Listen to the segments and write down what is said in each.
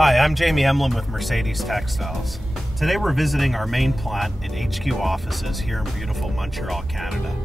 Hi, I'm Jamie Emlin with Mercedes Textiles. Today we're visiting our main plant and HQ offices here in beautiful Montreal, Canada.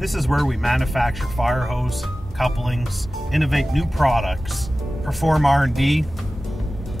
This is where we manufacture fire hose, couplings, innovate new products, perform R&D,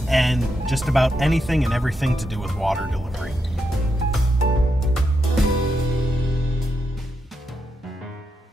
and just about anything and everything to do with water delivery.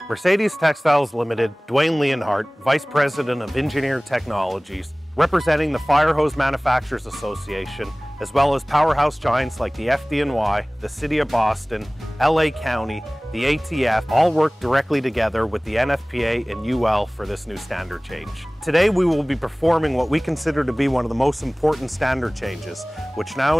Mercedes Textiles Limited, Dwayne Leonhardt, Vice President of Engineered Technologies, representing the Fire Hose Manufacturers Association, as well as powerhouse giants like the FDNY, the City of Boston, LA County, the ATF, all work directly together with the NFPA and UL for this new standard change. Today we will be performing what we consider to be one of the most important standard changes, which now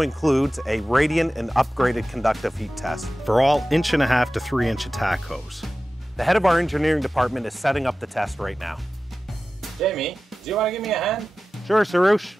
includes a radiant and upgraded conductive heat test for all inch and a half to three inch attack hose. The head of our engineering department is setting up the test right now. Jamie, do you want to give me a hand? Sure, Sarush.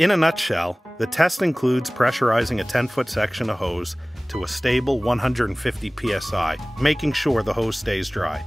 In a nutshell, the test includes pressurizing a 10 foot section of hose to a stable 150 psi, making sure the hose stays dry.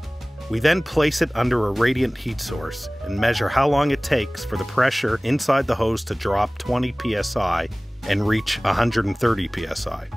We then place it under a radiant heat source and measure how long it takes for the pressure inside the hose to drop 20 psi and reach 130 psi.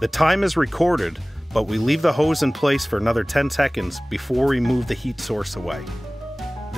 The time is recorded, but we leave the hose in place for another 10 seconds before we move the heat source away.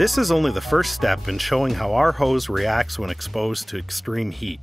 This is only the first step in showing how our hose reacts when exposed to extreme heat.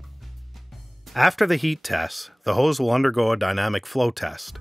After the heat test, the hose will undergo a dynamic flow test.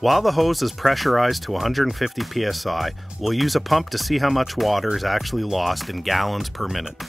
While the hose is pressurized to 150 psi, we'll use a pump to see how much water is actually lost in gallons per minute.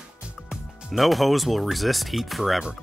No hose will resist heat forever.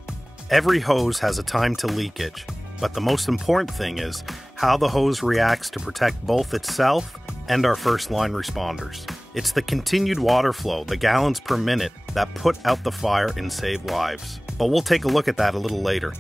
Every hose has a time to leakage, but the most important thing is how the hose reacts to protect both itself and our first line responders. It's the continued water flow, the gallons per minute, that put out the fire and save lives. But we'll take a look at that a little later.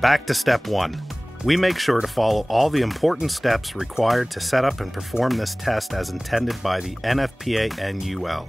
Back to step one. We make sure to follow all the important steps required to set up and perform this test as intended by the NFPA and UL.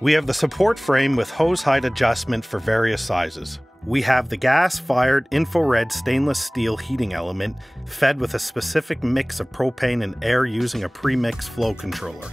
We have the support frame with hose height adjustment for various sizes. We have the gas fired infrared stainless steel heating element fed with a specific mix of propane and air using a premix flow controller.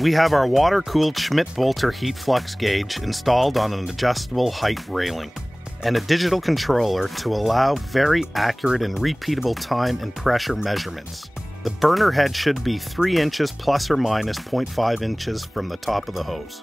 We have our water cooled Schmidt Boelter heat flux gauge installed on an adjustable height railing and a digital controller to allow very accurate and repeatable time and pressure measurements. The burner head should be 3 inches plus or minus 0.5 inches from the top of the hose.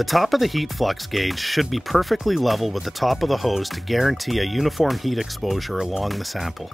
The top of the heat flux gauge should be perfectly level with the top of the hose to guarantee a uniform heat exposure along the sample.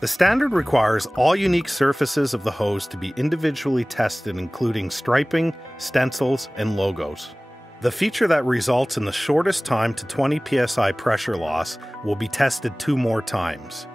The standard requires all unique surfaces of the hose to be individually tested including striping, stencils, and logos. The feature that results in the shortest time to 20 psi pressure loss will be tested two more times.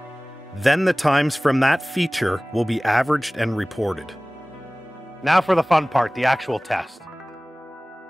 Then the times from that feature will be averaged and reported. Now for the fun part, the actual test.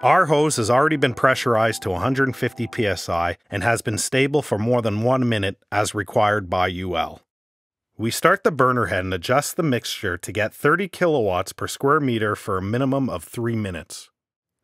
Our hose has already been pressurized to 150 psi and has been stable for more than one minute as required by UL. We start the burner head and adjust the mixture to get 30 kilowatts per square meter for a minimum of 3 minutes.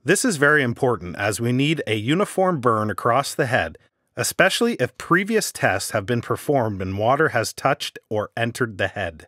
This is very important as we need a uniform burn across the head, especially if previous tests have been performed and water has touched or entered the head.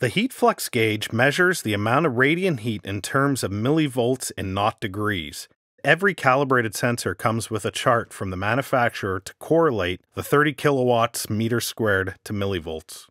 The heat flux gauge measures the amount of radiant heat in terms of millivolts and not degrees. Every calibrated sensor comes with a chart from the manufacturer to correlate the 30 kilowatts meter squared to millivolts.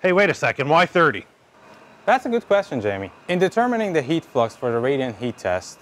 Hey, wait a second, why 30? That's a good question, Jamie. In determining the heat flux for the radiant heat test,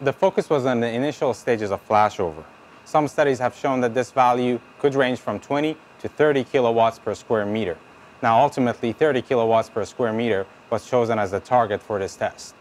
the focus was on the initial stages of flashover. Some studies have shown that this value could range from 20 to 30 kilowatts per square meter. Now ultimately 30 kilowatts per square meter was chosen as the target for this test.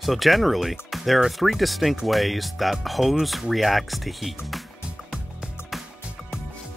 So generally, there are three distinct ways that hose reacts to heat.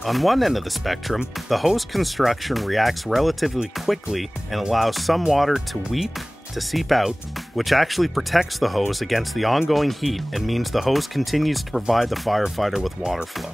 On one end of the spectrum, the hose construction reacts relatively quickly and allows some water to weep to seep out, which actually protects the hose against the ongoing heat and means the hose continues to provide the firefighter with water flow.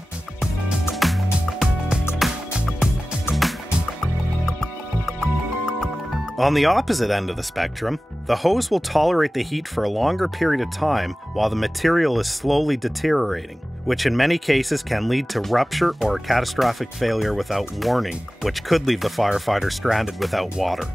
On the opposite end of the spectrum, the hose will tolerate the heat for a longer period of time while the material is slowly deteriorating, which in many cases can lead to rupture or catastrophic failure without warning, which could leave the firefighter stranded without water.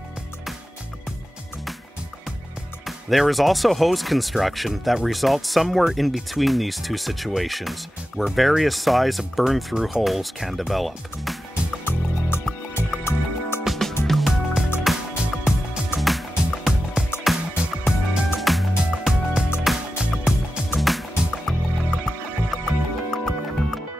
There is also hose construction that results somewhere in between these two situations, where various size of burn through holes can develop.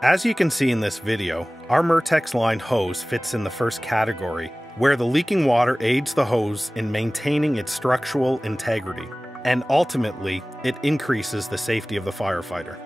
As you can see in this video, our Murtex lined hose fits in the first category, where the leaking water aids the hose in maintaining its structural integrity, and ultimately, it increases the safety of the firefighter.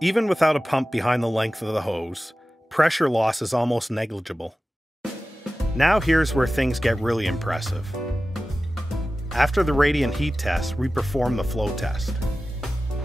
Even without a pump behind the length of the hose, pressure loss is almost negligible. Now here's where things get really impressive. After the radiant heat test, we perform the flow test.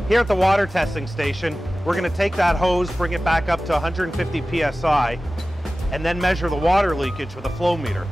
Here at the water testing station, we're gonna take that hose, bring it back up to 150 PSI, and then measure the water leakage with a flow meter.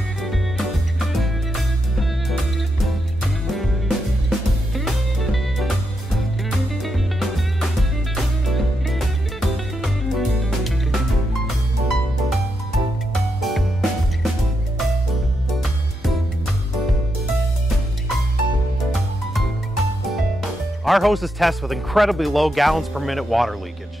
Our hoses test with incredibly low gallons per minute water leakage.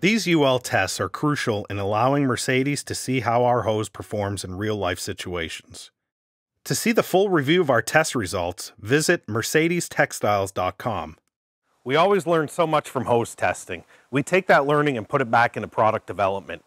These UL tests are crucial in allowing Mercedes to see how our hose performs in real life situations. To see the full review of our test results, visit mercedestextiles.com. We always learn so much from hose testing. We take that learning and put it back into product development.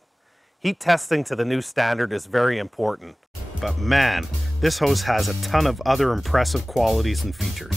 Heat testing to the new standard is very important. But man, this hose has a ton of other impressive qualities and features.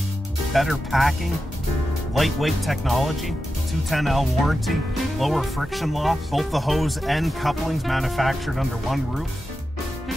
Better packing, lightweight technology, 210L warranty, lower friction loss, both the hose and couplings manufactured under one roof.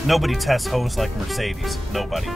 Nobody tests hose like Mercedes, nobody.